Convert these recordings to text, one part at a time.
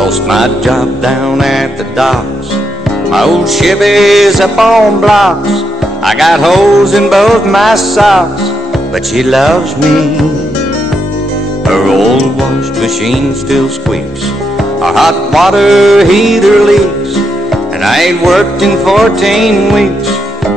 Lost my job down at the docks. My old Chevy's up on blocks. I got holes in both my socks, but she loves me. Her old wash machine still squeaks. Our hot water heater leaks. And I ain't worked in 14 weeks,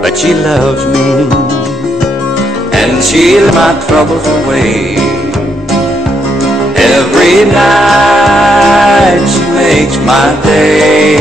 but she loves me. And she'll my troubles away. Every night makes my day.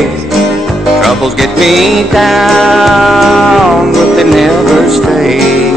Troubles get me down, but they never stay.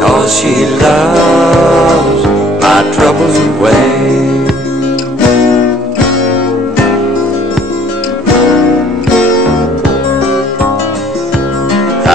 Cause she loves my troubles away.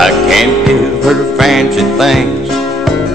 I can't give her fancy things,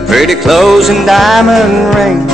pretty clothes and diamond rings,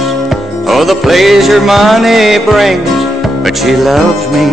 or the pleasure money brings, but she loves me.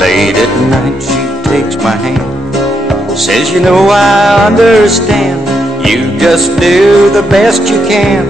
Late at night she takes my hand, says, you know I understand, you just do the best you can,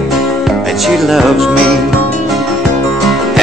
and she loves me.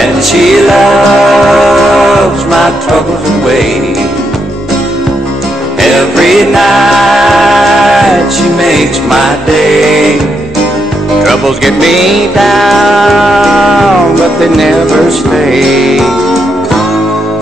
And she loves my troubles away. Every night she makes my day. Troubles get me down, but never stay.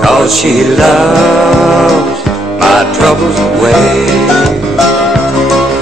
Cause she loves my troubles away.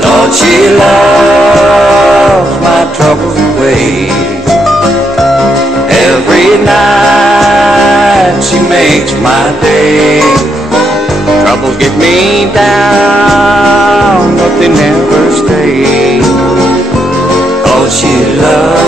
Lord, she loves my troubles away. Every night she makes my day. Troubles get me down, but they never stay. Oh, she loves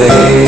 away.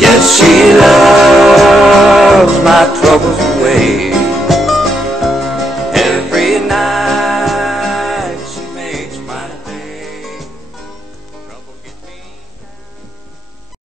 Yes, she loves my troubles